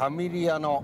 ファミリアの、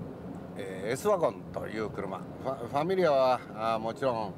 えー、S ワゴンという車。ファファミリアはあもちろん、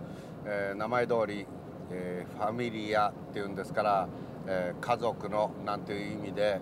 えー、名前通り、えー、ファミリアっていうんですから、えー、家族のなんていう意味で、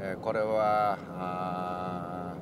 えー、これはあ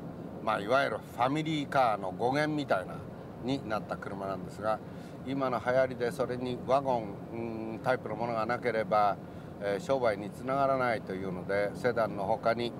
まあいわゆるファミリーカーの語源みたいなになった車なんですが今の流行りでそれにワゴンタイプのものがなければ、えー、商売につながらないというのでセダンの他に、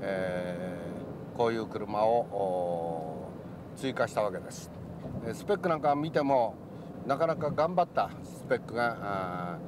えー、こういう車を追加したわけです。スペックなんか見てもなかなか頑張ったスペックが、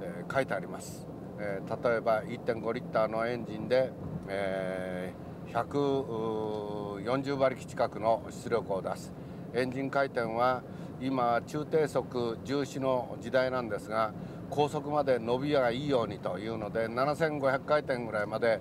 えー、書いてあります、えー、例えば1.5リッターのエンジンで、えー、140馬力近くの出力を出す。エンジン回転は今中低速重視の時代なんですが高速まで伸びがいいようにというので7500回転ぐらいまで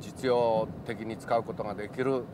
実用的に使うことができる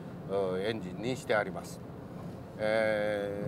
エンジンにしてあります、え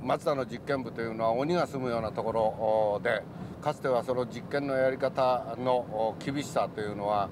ー、マツダの実験部というのは鬼が住むようなところでかつてはその実験のやり方の厳しさというのは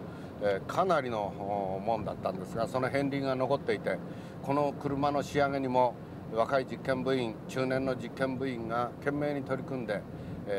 かなりのもんだったんですがその片鱗が残っていてこの車の仕上げにも若い実験部員中年の実験部員が懸命に取り組んで、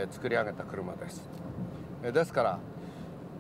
作り上げた車です、ですから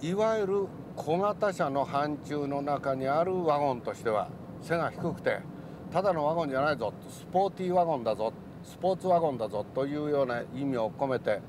いわゆる小型車の範疇の中にあるワゴンとしては背が低くてただのワゴンじゃないぞスポーティーワゴンだぞスポーツワゴンだぞというような意味を込めて、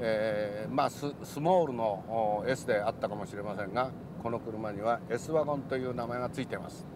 えー、まあスモールの S であったかもしれませんがこの車には S ワゴンという名前が付いています。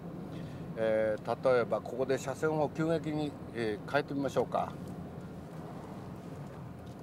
えー、例えばここで車線を急激に、変えてみましょうか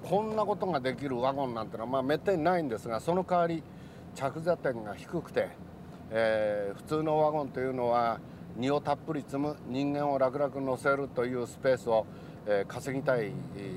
こんなことができるワゴンなんてのはまあめったにないんですがその代わり着座点が低くて、えー、普通のワゴンというのは荷をたっぷり積む人間を楽々乗せるというスペースを、えー、稼ぎたい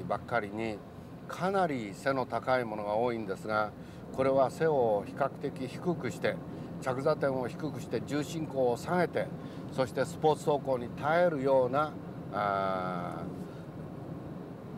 ばっかりにかなり背の高いものが多いんですがこれは背を比較的低くして着座点を低くして重心高を下げてそしてスポーツ走行に耐えるようなあ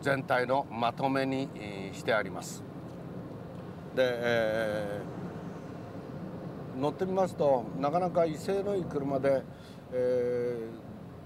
全体のまとめにしてあります。で、えー、乗ってみますとなかなか威勢のいい車で、え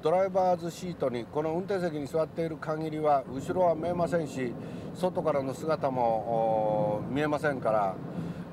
ー、ドライバーズシートにこの運転席に座っている限りは後ろは見えませんし外からの姿も見えませんから。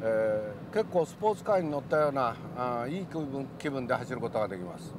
えー、結構スポーツカーに乗ったようなあいい気分気分で走ることができます、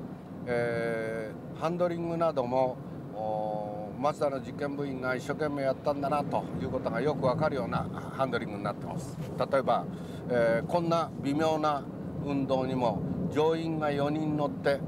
えー、ハンドリングなどもマツダの実験部員が一生懸命やったんだなということがよくわかるようなハンドリングになってます。例えば、えー、こんな微妙な運動にも乗員が4人乗って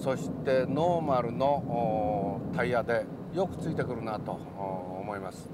そしてノーマルのタイヤでよくついてくるなと思います。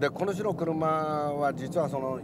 でこの種の車は実はその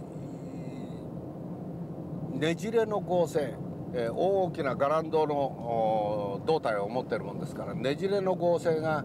ねじれの構成、え、大きなガランドの胴体を持ってるもんですからねじれの合成が、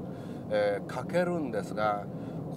えー、欠けるんですが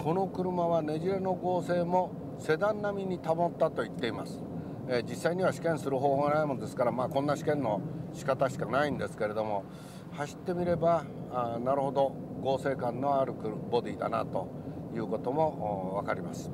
この車はねじれの合成もセダン並みに保ったと言っています、えー、実際には試験する方法がないもんですから、まあ、こんな試験の仕方しかないんですけれども走ってみればあなるほど合成感のあるボディだなということも分かります。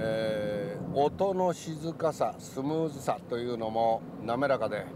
えー、音の静かさスムーズさというのも滑らかで、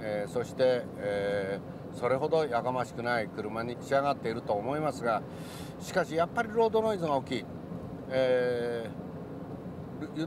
えー、そして、えー、それほどやかましくない車に仕上がっていると思いますがしかしやっぱりロードノイズが大きい、え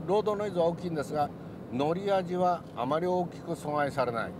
ロードノイズは大きいんですが乗り味はあまり大きく阻害されない。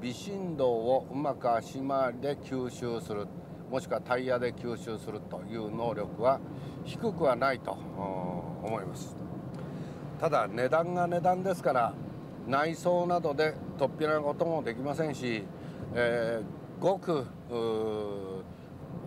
微振動をうまく足回りで吸収する。もしくはタイヤで吸収するという能力は低くはないと思います。ただ値段が値段ですから内装などで突飛なこともできませんし、えー、ごく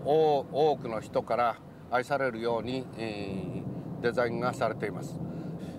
多くの人から愛されるように、えー、デザインがされています、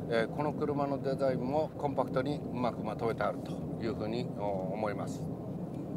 えー、この車のデザインもコンパクトにうまくまとめてあるというふうに思います。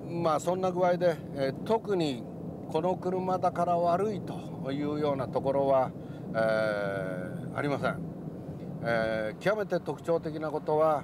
まあそんな具合で、えー、特にこの車だから悪いというようなところは、えー、ありません。えー、極めて特徴的なことは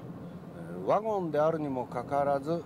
ワゴンであるにもかかわらず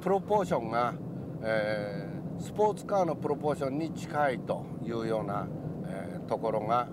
プロポーションが、えー、スポーツカーのプロポーションに近いというような、えー、ところが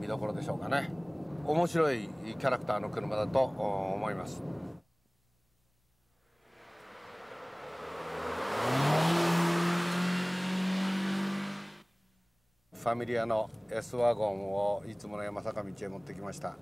見どころでしょうかね。面白いキャラクターの車だと思います。ファミリアの S ワゴンをいつもの山坂道へ持ってきました。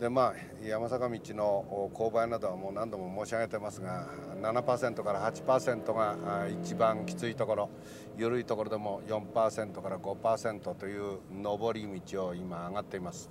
でまあ山坂道の勾配などはもう何度も申し上げてますが7%から8%が一番きついところ。緩いところでも4%から5%という上り道を今上がっています。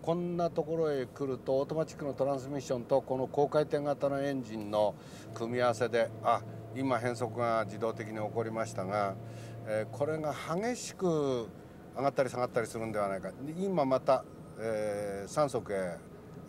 こんなところへ来るとオートマチックのトランスミッションとこの高回転型のエンジンの組み合わせであ今変速が自動的に起こりましたが、え、これが激しく上がったり下がったりするんではないか。今またえー、3速へ、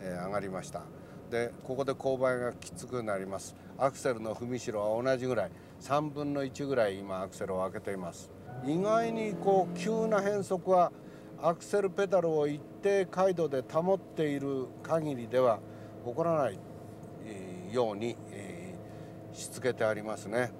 えー、上がりました。でここで勾配がきつくなります。アクセルの踏みしろは同じぐらい。3分の1ぐらい今アクセルを開けています。意外にこう急な変速はアクセルペダルを一定回度で保っている限りでは起こらないように、えー、しつけてありますね。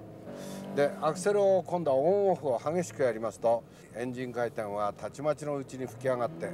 でアクセルを今度はオンオフを激しくやりますとエンジン回転はたちまちのうちに吹き上がって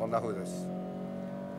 こんな風です。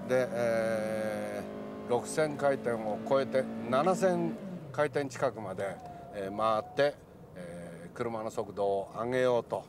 で、えー、6000回転を超えて7000回転近くまで、えー、回って、えー、車の速度を上げようと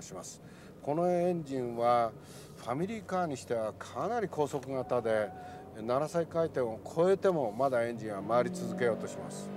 します。このエンジンはファミリーカーにしてはかなり高速型で7000回転を超えてもまだエンジンは回り続けようとします。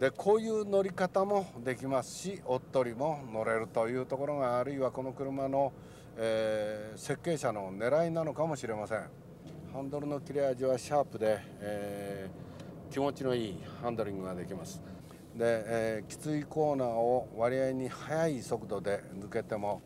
でこういう乗り方もできますしおっとりも乗れるというところがある。いはこの車のえー、設計者の狙いなのかもしれません。ハンドルの切れ味はシャープで、えー、気持ちのいいハンドリングができます。で、えー、きついコーナーを割合に速い速度で抜けても、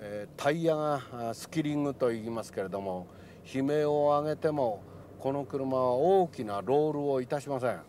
えタイヤがスキリングと言いますけれども悲鳴を上げてもこの車は大きなロールをいたしません。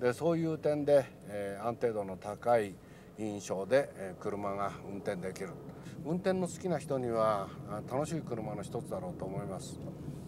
でそういう点で、え安定度の高い印象で、車が運転できる運転の好きな人には楽しい車の一つだろうと思います、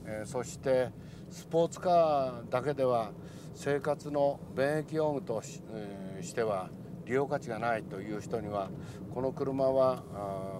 え、そしてスポーツカーだけでは生活の便益用具とし,、えー、しては利用価値がないという人にはこの車は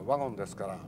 ワゴンですから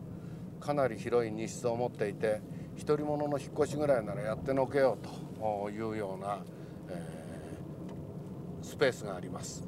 かなり広い荷室を持っていて独り者の引っ越しぐらいならやってのけようというような、えー、スペースがあります。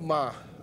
まあ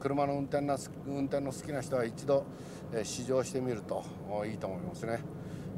車の運転な運転の好きな人は一度、え試乗してみるといいと思いますね。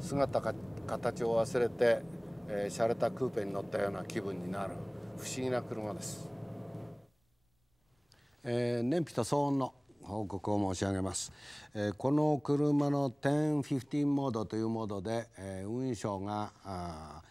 姿か形を忘れて、えー、洒落たクーペに乗ったような気分になる不思議な車です、えー、燃費と騒音の報告を申し上げます、えー、この車の1015モードというモードで、えー、運輸省があ、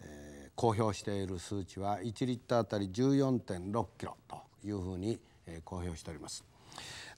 えー、公表している数値は1リッターあたり14.6キロと。いうふうに公表しております。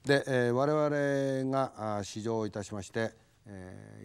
で、我々が試乗いたしまして、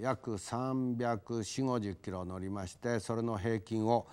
約34050キロ乗りましてそれの平均を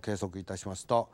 計測いたしますと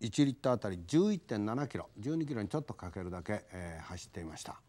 1リットルあたり11.7キロ12キロにちょっとかけるだけ、走っていました。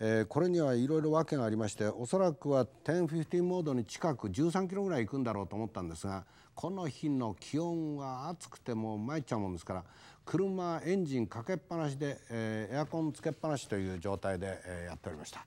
えー、これにはいろいろ訳がありましておそらくは1015モードに近く13キロぐらい行くんだろうと思ったんですがこの日の気温は暑くてもう参っちゃうもんですから車エンジンかけっぱなしで、えー、エアコンつけっぱなしという状態で、えー、やっておりました。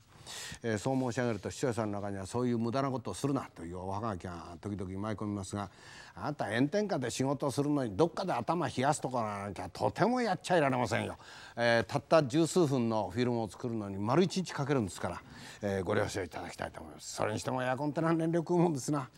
えー、そう申し上げると視聴者さんの中にはそういう無駄なことをするなというおはがきが時々舞い込みますがあなた炎天下で仕事をするのにどっかで頭冷やすとかなきゃとてもやっちゃいられませんよ、えー、たった十数分のフィルムを作るのに丸一日かけるんですから、えー、ご了承いただきたいと思いますそれにしてもエアコンってのは燃料食うもんですな。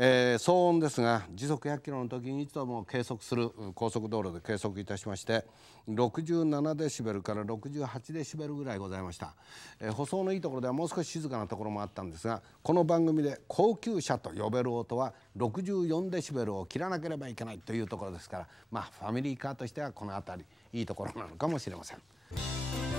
えー、騒音ですが時速100キロの時に一度も計測する高速道路で計測いたしまして67デシベルから68デシベルぐらいございました、えー、舗装のいいところではもう少し静かなところもあったんですがこの番組で高級車と呼べる音は64デシベルを切らなければいけないというところですからまあファミリーカーとしてはこの辺りいいところなのかもしれません。